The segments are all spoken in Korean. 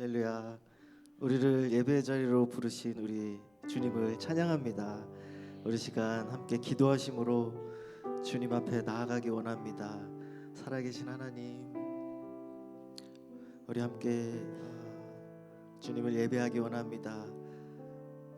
할렐루야. 우리를 예배 자리로 부르신 우리 주님을 찬양합니다. 우리 시간 함께 기도하심으로 주님 앞에 나아가기 원합니다. 살아계신 하나님, 우리 함께 어, 주님을 예배하기 원합니다.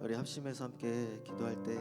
우리 합심해서 함께 기도할 때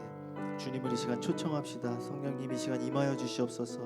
주님을 이 시간 초청합시다. 성령님 이 시간 임하여 주시옵소서.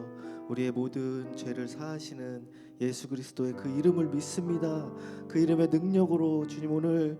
우리의 모든 죄를 사하시는 예수 그리스도의 그 이름을 믿습니다. 그 이름의 능력으로 주님 오늘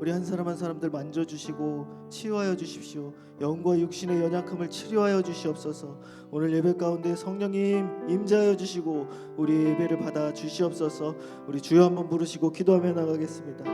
우리 한 사람 한 사람들 만져 주시고 치유하여 주십시오. 영과 육신의 연약함을 치료하여 주시옵소서. 오늘 예배 가운데 성령님 임재하여 주시고 우리 예배를 받아 주시옵소서. 우리 주여 한번 부르시고 기도하며 나가겠습니다.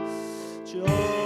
주여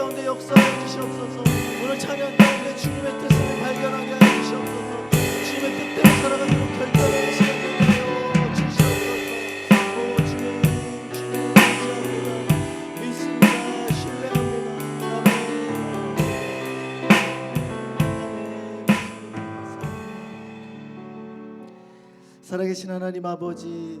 살아계신 하나님 아버지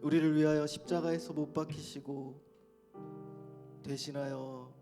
우리를 위하여 십자가에서 못 박히시고 대신하여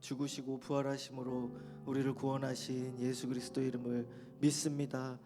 죽으시고 부활하심으로 우리를 구원하신 예수 그리스도 이름을 믿습니다.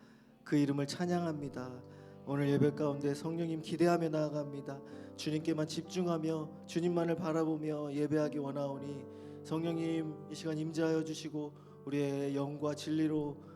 그 이름을 찬양합니다. 오늘 예배 가운데 성령님 기대하며 나아갑니다. 주님께만 집중하며 주님만을 바라보며 예배하기 원하오니 성령님 이 시간 임재하여 주시고 우리의 영과 진리로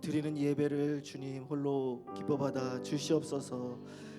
드리는 예배를 주님 홀로 기뻐 받아 주시옵소서.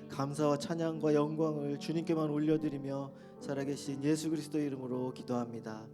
감사와 찬양과 영광을 주님께만 올려드리며 살아계신 예수 그리스도 이름으로 기도합니다.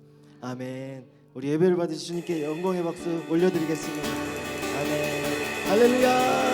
아멘. 우리 예배를 받으신 주님께 영광의 박수 올려드리겠습니다. 아멘. 할렐루야.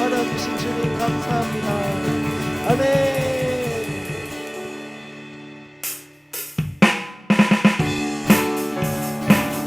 받아주신 주님 감사합니다. 아멘.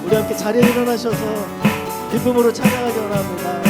우리 함께 자리에 일어나셔서 기쁨으로 찬양하기 원합니다.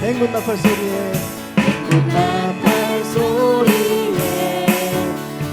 행군 나팔 소리에. 행군 나팔 소리에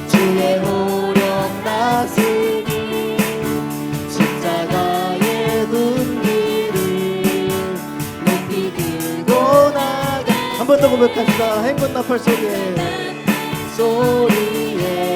주의 호령 나으니 십자가의 군기를 높이 들고 나가 한 번 더 고백합시다. 행군 나팔 소리에 소리에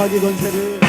마귀 권세를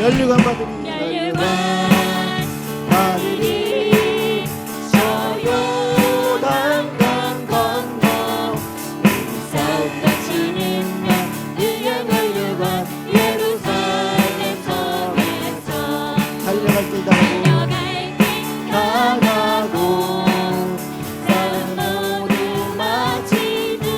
열리고 한번 드리겠습니다.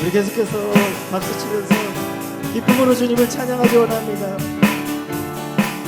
우리 계속해서 박수치면서 기쁨으로 주님을 찬양하기 원합니다.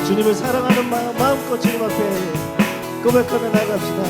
주님을 사랑하는 마음, 마음껏 주님 앞에 고백하며 나갑시다.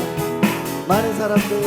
많은 사람들,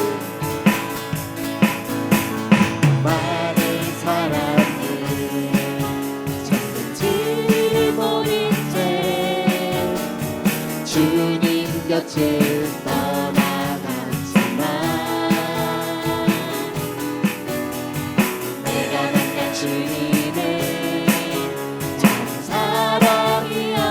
주님 곁에 나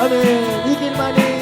Amen. You get.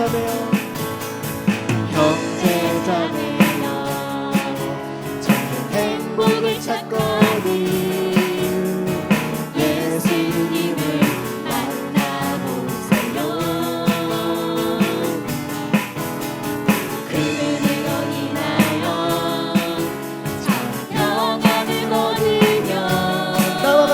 amém.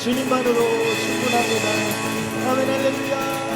주님만으로 충분합니다. 아멘 할렐루야.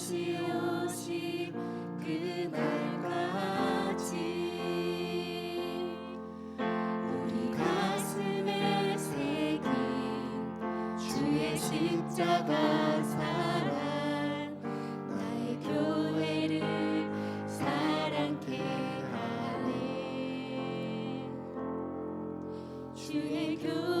to echo.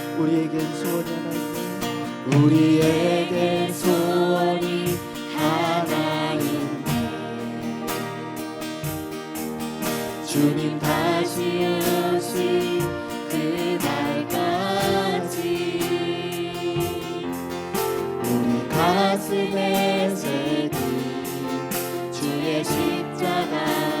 done.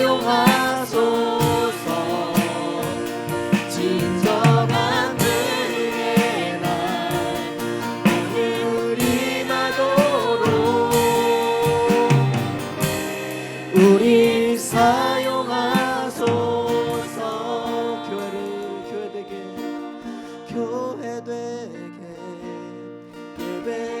baby.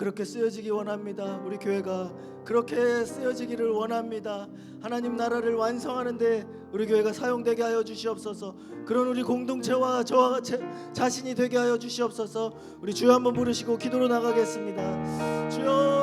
그렇게 쓰여지기 원합니다. 우리 교회가 그렇게 쓰여지기를 원합니다. 하나님 나라를 완성하는데 우리 교회가 사용되게 하여 주시옵소서. 그런 우리 공동체와 저와 제, 자신이 되게 하여 주시옵소서. 우리 주여 한번 부르시고 기도로 나가겠습니다. 주여.